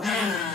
Wow.